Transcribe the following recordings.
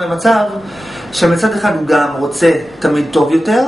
למצב שמצד אחד הוא גם רוצה תמיד טוב יותר,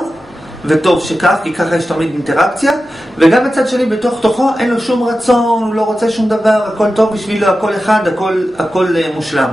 וטוב שכך, כי ככה יש תמיד אינטראקציה, וגם מצד שני בתוך תוכו אין לו שום רצון, הוא לא רוצה שום דבר, הכל טוב בשבילו, הכל אחד, הכל, הכל מושלם.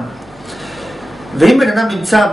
ואם בן אדם נמצא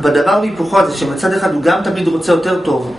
בדבר והיפוכו הזה, שמצד אחד הוא גם תמיד רוצה יותר טוב,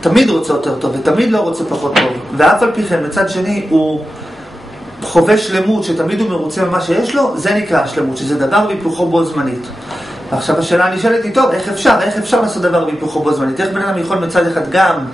תמיד רוצה יותר טוב, ותמיד לא רוצה פחות טוב, ואף על פי כן מצד שני הוא חווה שלמות, שתמיד הוא מרוצה ממה שיש לו, זה נקרא שלמות, שזה דבר והיפוכו בו זמנית. עכשיו השאלה הנשאלת היא, טוב, איך אפשר? איך אפשר לעשות דבר והיפוכו בו זמנית? איך בן אדם יכול מצד אחד גם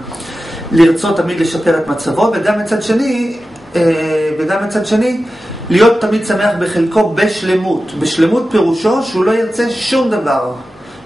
לרצות תמיד לשפר את מצבו, וגם מצד שני, אה, וגם מצד שני, להיות תמיד שמח בחלקו בשלמות. בשלמות פירושו שהוא לא ירצה שום דבר.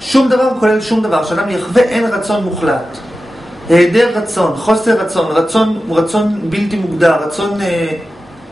שום דבר כולל שום דבר. שאדם יחווה אין רצון מוחלט. היעדר רצון, חוסר רצון, רצון, רצון בלתי מוגדר, רצון אה,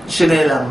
שנעלם.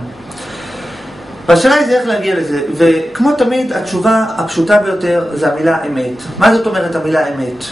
והשאלה היא זה איך להגיע לזה, וכמו תמיד התשובה הפשוטה ביותר זה המילה אמת. מה זאת אומרת המילה אמת?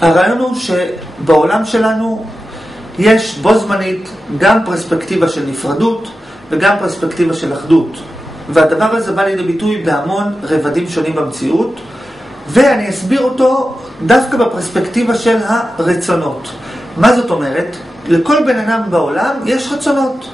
הרעיון הוא שבעולם שלנו יש בו זמנית גם פרספקטיבה של נפרדות וגם פרספקטיבה של אחדות. והדבר הזה בא לידי ביטוי בהמון רבדים שונים במציאות, ואני אסביר אותו דווקא בפרספקטיבה של הרצונות. מה זאת אומרת? לכל בן אדם בעולם יש רצונות.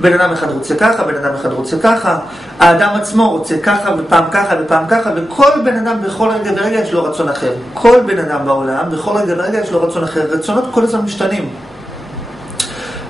בן אדם אחד רוצה ככה, בן אדם אחד רוצה ככה, האדם עצמו רוצה ככה ופעם ככה ופעם ככה, וכל בן אדם בכל רגע ורגע יש לו רצון אחר. כל בן אדם בעולם, בכל רגע ורגע יש לו רצון אחר. רצונות כל הזמן משתנים.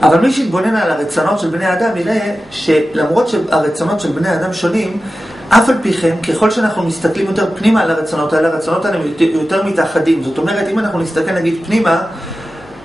אבל מי שיתבונן על הרצונות של בני האדם יראה שלמרות שהרצונות של בני האדם שונים, אף על פי כן, ככל שאנחנו מסתכלים יותר פנימה על הרצונות האלה, הרצונות האלה יותר מתאחדים. זאת אומרת, אם אנחנו נסתכל נגיד פנימה,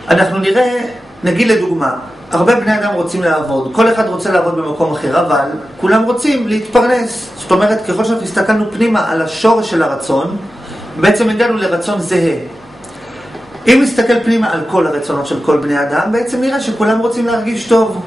אנחנו נראה, נגיד לדוגמה, הרבה בני אדם רוצים לעבוד, כל אחד רוצה לעבוד במקום אחר, אבל כולם רוצים להתפרנס. זאת אומרת, ככל שאנחנו הסתכלנו פנימה על השורש של הרצון, בעצם הגענו לרצון זהה. אם נסתכל פנימה על כל הרצונות של כל בני אדם, בעצם נראה שכולם רוצים להרגיש טוב.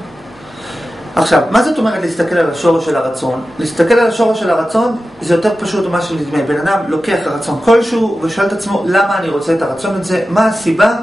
עכשיו, מה זאת אומרת להסתכל על השורש של הרצון? להסתכל על השורש של הרצון זה יותר פשוט ממה שנדמה. בן אדם לוקח רצון כלשהו ושואל את עצמו למה אני רוצה את הרצון הזה, מה הסיבה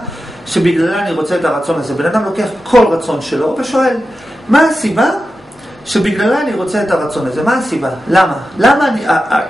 שבגללה אני רוצה את הרצון הזה. בן אדם לוקח כל רצון שלו ושואל, מה הסיבה שבגללה אני רוצה את הרצון הזה? מה הסיבה? למה? למה אני,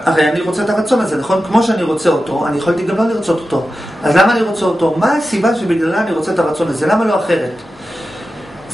הרי אני רוצה את הרצון הזה, נכון? כמו שאני רוצה אותו, אני יכולתי גם לא לרצות אותו. אז למה אני רוצה אותו? מה הסיבה שבגללה אני רוצה את הרצון הזה? למה לא אחרת?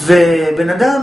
ובן אדם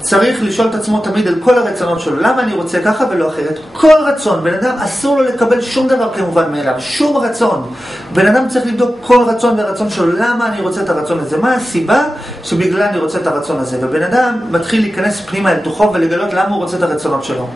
צריך לשאול את עצמו תמיד על כל הרצונות שלו, למה אני רוצה ככה ולא אחרת? כל רצון, בן אדם אסור לו לקבל שום דבר כמובן מאליו, שום רצון. בן אדם צריך לבדוק כל רצון ורצון שלו, למה אני רוצה את הרצון הזה? מה הסיבה שבגללה אני רוצה את הרצון הזה? ובן אדם מתחיל להיכנס פנימה אל תוכו ולגלות למה הוא רוצה את הרצונות שלו.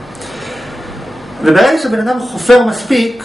וברגע שבן אדם חופר מספיק,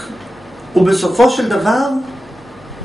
הוא בסופו של דבר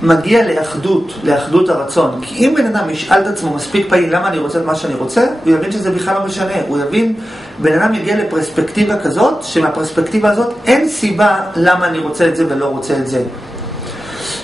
מגיע לאחדות, לאחדות הרצון. כי אם בן אדם ישאל את עצמו מספיק פעיל למה אני רוצה את מה שאני רוצה, הוא יבין שזה בכלל לא משנה. הוא יבין, בן אדם יגיע לפרספקטיבה כזאת, שמהפרספקטיבה הזאת אין סיבה למה אני רוצה את זה ולא רוצה את זה.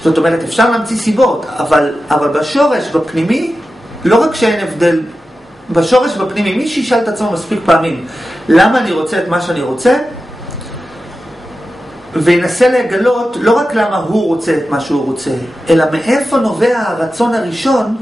זאת אומרת, אפשר להמציא סיבות, אבל, אבל בשורש, בפנימי, לא רק שאין הבדל, בשורש, בפנימי, מי שישאל את עצמו מספיק פעמים למה אני רוצה את מה שאני רוצה, וינסה לגלות לא רק למה הוא רוצה את מה שהוא רוצה, אלא מאיפה נובע הרצון הראשון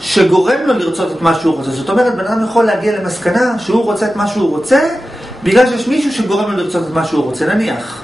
שגורם לו לרצות את מה שהוא רוצה. זאת אומרת, בן אדם יכול להגיע למסקנה שהוא רוצה את מה שהוא רוצה בגלל שיש מישהו שגורם לו לרצות את מה שהוא רוצה, נניח.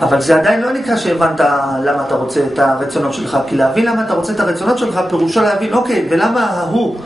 אבל זה עדיין לא נקרא שהבנת למה אתה רוצה את הרצונות שלך, כי להבין למה אתה רוצה את הרצונות שלך פירושו להבין, אוקיי, ולמה ההוא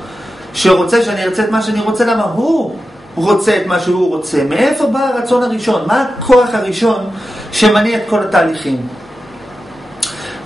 שרוצה שאני ארצה את מה שאני רוצה, למה הוא רוצה את מה שהוא רוצה? מאיפה בא הרצון הראשון? מה הכוח הראשון שמניע את כל התהליכים?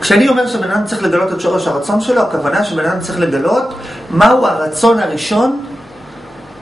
כשאני אומר שבן אדם צריך לגלות את שורש הרצון שלו, הכוונה שבן אדם צריך לגלות מהו הרצון הראשון,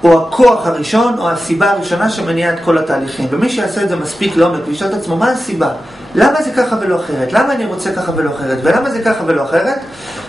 או הכוח הראשון, או הסיבה הראשונה שמניעה את כל התהליכים. ומי שיעשה את זה מספיק לעומק וישאל את עצמו, מה הסיבה? למה זה ככה ולא אחרת? למה אני רוצה ככה ולא אחרת? ולמה זה ככה ולא אחרת?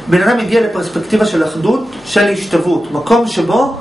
בן אדם מגיע לפרספקטיבה של אחדות, של השתוות, מקום שבו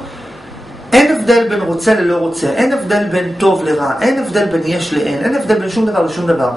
הבדל בין רוצה ללא רוצה, אין הבדל בין טוב לרע, אין הבדל בין יש לאין, אין הבדל בין שום דבר לשום דבר.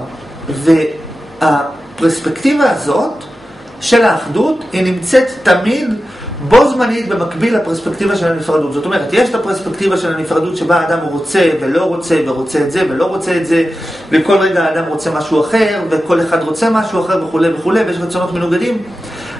והפרספקטיבה הזאת של האחדות, היא נמצאת תמיד בו זמנית במקביל לפרספקטיבה של הנפרדות. זאת אומרת, יש את הפרספקטיבה של הנפרדות שבה האדם רוצה ולא רוצה ורוצה את זה ולא רוצה את זה וכל רגע האדם רוצה משהו אחר וכל אחד רוצה משהו אחר וכולי וכולי ויש רצונות מנוגדים.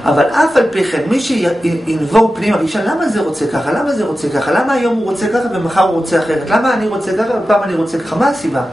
אבל אף על פי כן, מי שינבור פנימה וישאל למה זה רוצה ככה, למה זה רוצה ככה, למה היום הוא רוצה ככה ומחר הוא רוצה אחרת, למה אני רוצה ככה? ופעם אני רוצה ככה, מה הסיבה?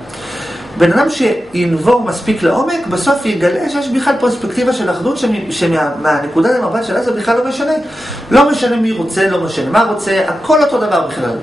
בן אדם שינבור מספיק לעומק, בסוף יגלה שיש בכלל פרספקטיבה של אחדות שמהנקודה למבט שלה זה בכלל לא משנה. לא משנה מי רוצה, לא משנה מה רוצה, הכל אותו דבר בכלל.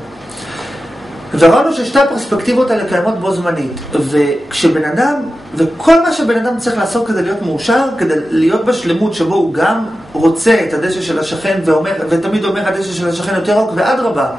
וראינו ששתי הפרספקטיבות האלה קיימות בו זמנית, וכשבן אדם, וכל מה שבן אדם צריך לעשות כדי להיות מאושר, כדי להיות בשלמות שבו הוא גם רוצה את הדשא של השכן ואומר, ותמיד אומר הדשא של השכן יותר רחוק, ואדרבה,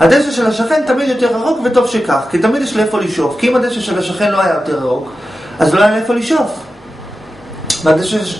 הדשא של השכן תמיד יותר רחוק וטוב שכך, כי תמיד יש לאיפה לשאוף, כי אם הדשא של השכן לא היה יותר רחוק, אז לא היה לאיפה לשאוף.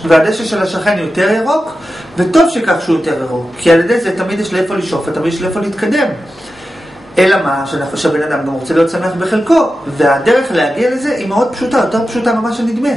והדשא, של השכן יותר ירוק, וטוב שכך שהוא יותר ירוק, כי על ידי זה תמיד יש לאיפה לשאוף ותמיד יש לאיפה להתקדם. אלא מה, שהבן אדם גם רוצה להיות שמח בחלקו, והדרך להגיע לזה היא מאוד פשוטה, יותר פשוטה ממה שנדמה.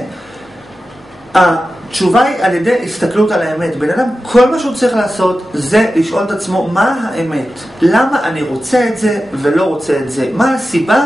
התשובה היא על ידי הסתכלות על האמת. בן אדם, כל מה שהוא צריך לעשות זה לשאול את עצמו מה האמת. למה אני רוצה את זה ולא רוצה את זה? מה הסיבה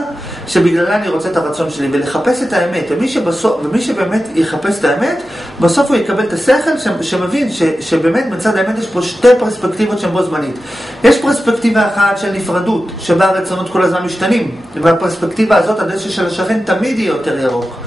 שבגללה אני רוצה את הרצון שלי? ולחפש את האמת. ומי, שבסוף, ומי שבאמת יחפש את האמת, בסוף הוא יקבל את השכל ש, שמבין ש, שבאמת מצד האמת יש פה שתי פרספקטיבות שהן בו זמנית. יש פרספקטיבה אחת של נפרדות, שבה הרצונות כל הזמן משתנים. ובפרספקטיבה הזאת הדשא של השכן תמיד יהיה יותר ירוק.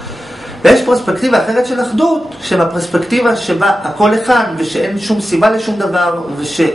ויש פרספקטיבה אחרת של אחדות, של הפרספקטיבה שבה הכל אחד ושאין שום סיבה לשום דבר,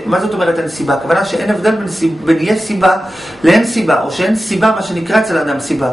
ומה זאת אומרת אין סיבה? הכוונה שאין הבדל בין, סיב, בין יש סיבה לאין סיבה, או שאין סיבה, מה שנקרא אצל האדם סיבה.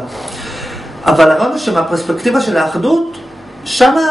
אבל הרעיון הוא שמהפרספקטיבה של האחדות, שמה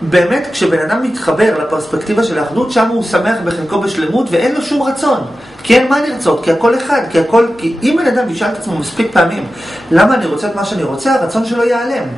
באמת כשבן אדם מתחבר לפרספקטיבה של האחדות, שם הוא שמח בחלקו בשלמות ואין לו שום רצון. כי אין מה לרצות, כי הכל אחד, כי הכל... כי אם בן אדם ישאל את עצמו מספיק פעמים למה אני רוצה את מה שאני רוצה, הרצון שלו ייעלם.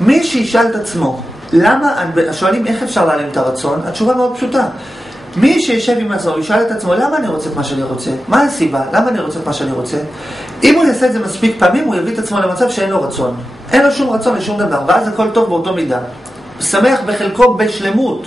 מי שישאל את עצמו, למה, שואלים איך אפשר להעלים את הרצון, התשובה מאוד פשוטה. מי שישב עם עצמו וישאל את עצמו למה אני רוצה את מה שאני רוצה, מה הסיבה, למה אני רוצה את מה שאני רוצה, אם הוא יעשה את זה מספיק פעמים הוא יביא את עצמו למצב שאין לו רצון. אין לו שום רצון לשום דבר, ואז הכל טוב באותו מידה. שמח בחלקו בשלמות,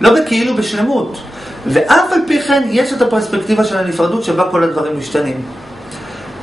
לא בכאילו בשלמות. ואף על פי כן יש את הפרספקטיבה של הנפרדות שבה כל הדברים משתנים.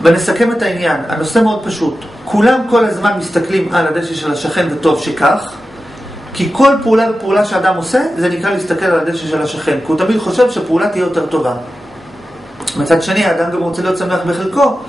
ונסכם את העניין, הנושא מאוד פשוט. כולם כל הזמן מסתכלים על הדשא של השכן וטוב שכך, כי כל פעולה ופעולה שאדם עושה, זה נקרא להסתכל על הדשא של השכן, כי הוא תמיד חושב שפעולה תהיה יותר טובה. מצד שני, האדם גם רוצה להיות שמח בחלקו,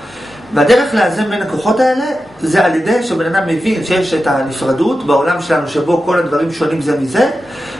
והדרך לאזן בין הכוחות האלה, זה על ידי שבן אדם מבין שיש את הנפרדות בעולם שלנו, שבו כל הדברים שונים זה מזה,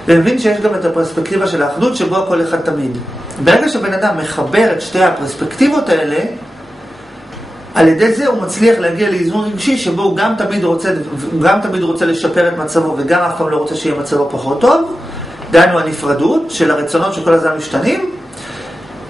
ומבין שיש גם את הפרספקטיבה של האחדות, שבו הכל אחד תמיד. ברגע שבן אדם מחבר את שתי הפרספקטיבות האלה, על ידי זה הוא מצליח להגיע לאיזון רגשי שבו הוא גם תמיד רוצה, גם תמיד רוצה לשפר את מצבו וגם אף פעם לא רוצה שיהיה מצבו פחות טוב, דהיינו הנפרדות של הרצונות שכל הזמן משתנים,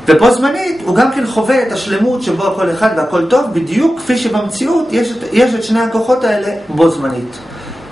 ובו זמנית הוא גם כן חווה את השלמות שבו הכל אחד והכל טוב, בדיוק כפי שבמציאות יש את, יש את שני הכוחות האלה בו זמנית.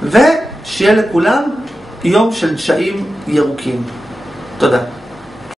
ושיהיה לכולם יום של דשאים ירוקים. תודה.